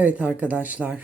Evet arkadaşlar.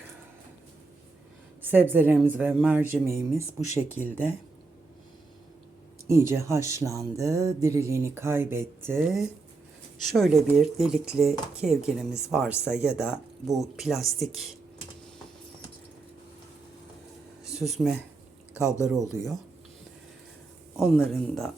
Sebzelerimiz ve mercimeğimiz bu şekilde iyice haşlandı. Diriliğini kaybetti. Şöyle bir delikli kevgirimiz varsa ya da bu plastik süzme kabları oluyor. Onların da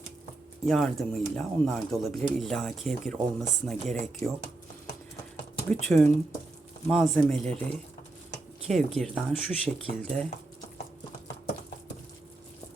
yardımıyla onlar da olabilir. İlla kevgir olmasına gerek yok. Bütün malzemeleri kevgirden şu şekilde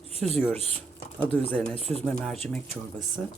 süzüyoruz. Adı üzerine süzme mercimek çorbası.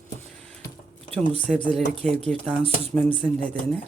Bütün bu sebzeleri kevgirden süzmemizin nedeni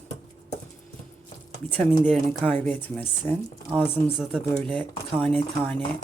vitamin değerini kaybetmesin. Ağzımıza da böyle tane tane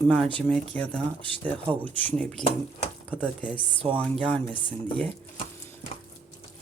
mercimek ya da işte havuç ne bileyim patates, soğan gelmesin diye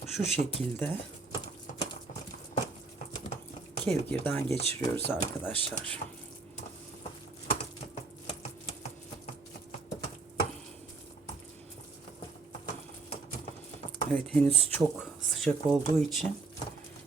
şu şekilde kevgirden geçiriyoruz arkadaşlar. Evet henüz çok sıcak olduğu için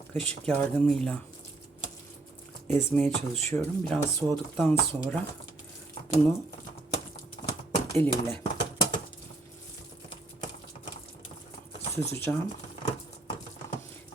kaşık yardımıyla ezmeye çalışıyorum. Biraz soğuduktan sonra bunu elimle süzeceğim.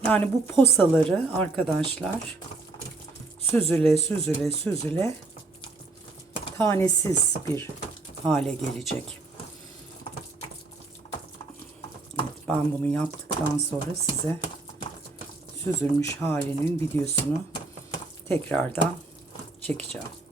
Yani bu posaları arkadaşlar süzüle süzüle süzüle tanesiz bir hale gelecek. Evet, ben bunu yaptıktan sonra size süzülmüş halinin videosunu tekrardan çekeceğim.